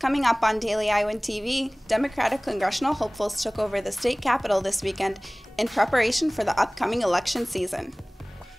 Coming up on Daily Iowan TV, Democratic congressional hopefuls took over the state capitol this weekend in preparation for the upcoming election season.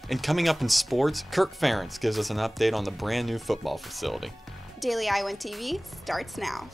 And coming up in sports, Kirk Ferentz gives us an update on the brand new football facility. Daily Iowan TV starts now.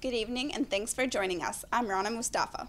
Good evening and thanks for joining us. I'm Rana Mustafa.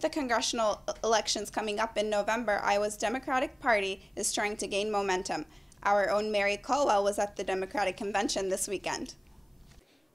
With the congressional elections coming up in November, Iowa's Democratic Party is trying to gain momentum. Our own Mary Caldwell was at the Democratic Convention this weekend.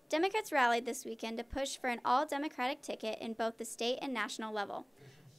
Democrats rallied this weekend to push for an all Democratic ticket in both the state and national level.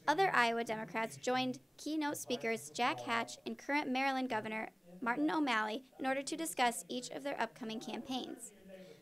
Other Iowa Democrats joined keynote speakers Jack Hatch and current Maryland Governor Martin O'Malley in order to discuss each of their upcoming campaigns.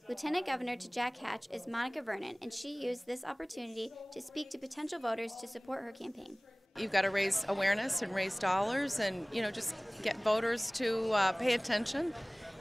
Lieutenant Governor to Jack Hatch is Monica Vernon, and she used this opportunity to speak to potential voters to support her campaign. You've got to raise awareness and raise dollars and, you know, just get voters to uh, pay attention.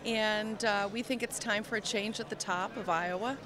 And uh, we think it's time for a change at the top of Iowa.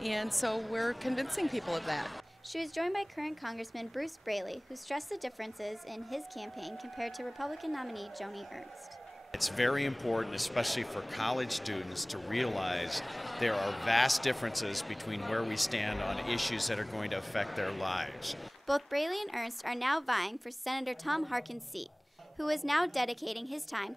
And so we're convincing people of that. She was joined by current Congressman Bruce Braley, who stressed the differences in his campaign compared to Republican nominee Joni Ernst. It's very important, especially for college students, to realize there are vast differences between where we stand on issues that are going to affect their lives. Both Braley and Ernst are now vying for Senator Tom Harkin's seat, who is now dedicating his time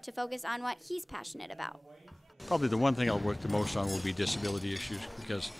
to focus on what he's passionate about. Probably the one thing I'll work the most on will be disability issues because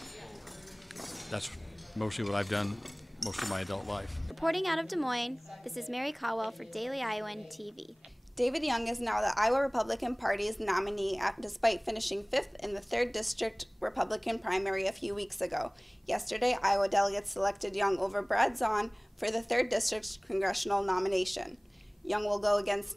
that's mostly what I've done most of my adult life. Reporting out of Des Moines, this is Mary Caldwell for Daily Iowan TV. David Young is now the Iowa Republican Party's nominee despite finishing fifth in the 3rd District Republican primary a few weeks ago. Yesterday, Iowa delegates selected Young over Brad Zaun for the 3rd District congressional nomination. Young will go against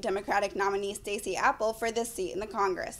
Democratic nominee Staci Appel for this seat in the Congress.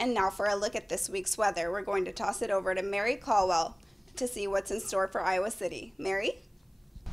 And now for a look at this week's weather, we're going to toss it over to Mary Caldwell to see what's in store for Iowa City. Mary?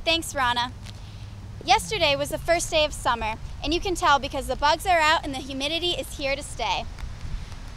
Thanks, Rana. Yesterday was the first day of summer, and you can tell because the bugs are out and the humidity is here to stay.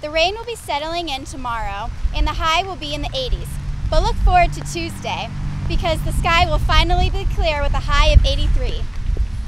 The rain will be settling in tomorrow, and the high will be in the 80s. But look forward to Tuesday, because the sky will finally be clear with a high of 83.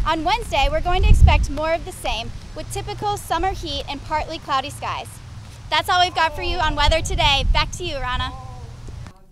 On Wednesday, we're going to expect more of the same, with typical summer heat and partly cloudy skies. That's all we've got for you on weather today. Back to you, Rana.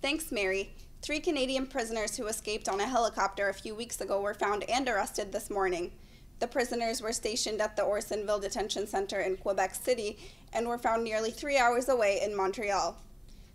Thanks, Mary. Three Canadian prisoners who escaped on a helicopter a few weeks ago were found and arrested this morning. The prisoners were stationed at the Orsainville Detention Center in Quebec City and were found nearly three hours away in Montreal.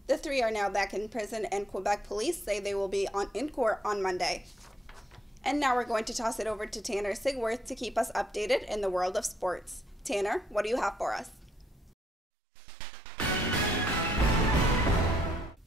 The three are now back in prison, and Quebec police say they will be on, in court on Monday. And now we're going to toss it over to Tanner Sigworth to keep us updated in the world of sports. Tanner, what do you have for us?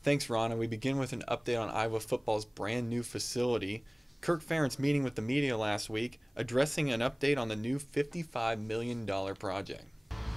Thanks, Ron. And we begin with an update on Iowa football's brand new facility. Kirk Ferentz meeting with the media last week, addressing an update on the new $55 million project.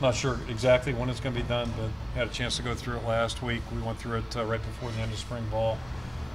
Not sure exactly when it's going to be done, but had a chance to go through it last week. We went through it uh, right before the end of spring ball,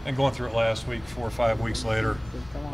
and going through it last week, four or five weeks later,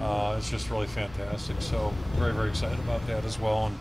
uh, it's just really fantastic. So very, very excited about that as well. And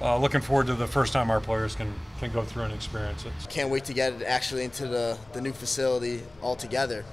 uh, looking forward to the first time our players can, can go through and experience it. Can't wait to get it actually into the, the new facility altogether.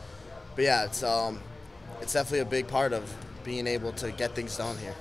But yeah, it's um, it's definitely a big part of being able to get things done here.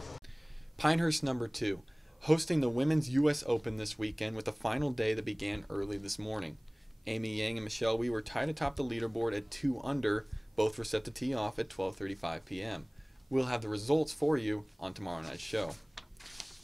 Pinehurst number two, hosting the Women's U.S. Open this weekend with a final day that began early this morning. Amy Yang and Michelle Wie were tied atop the leaderboard at two under. Both were set to tee off at 12:35 p.m. We'll have the results for you on tomorrow night's show.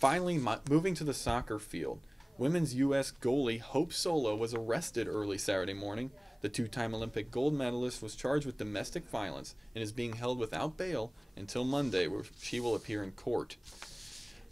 Finally, moving to the soccer field, women's U.S. goalie Hope Solo was arrested early Saturday morning. The two time Olympic gold medalist was charged with domestic violence and is being held without bail until Monday, where she will appear in court.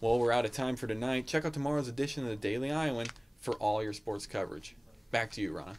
Well, we're out of time for tonight. Check out tomorrow's edition of the Daily Iowan for all your sports coverage. Back to you, Rana.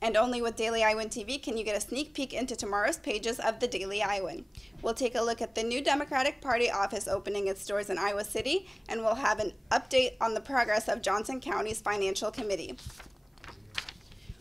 And only with Daily Iowan TV can you get a sneak peek into tomorrow's pages of the Daily Iowan. We'll take a look at the new Democratic Party office opening its doors in Iowa City, and we'll have an update on the progress of Johnson County's Financial Committee.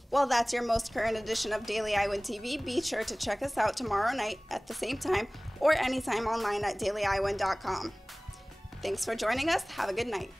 Well, that's your most current edition of Daily Iowan TV. Be sure to check us out tomorrow night at the same time or anytime online at dailyiowan.com. Thanks for joining us. Have a good night.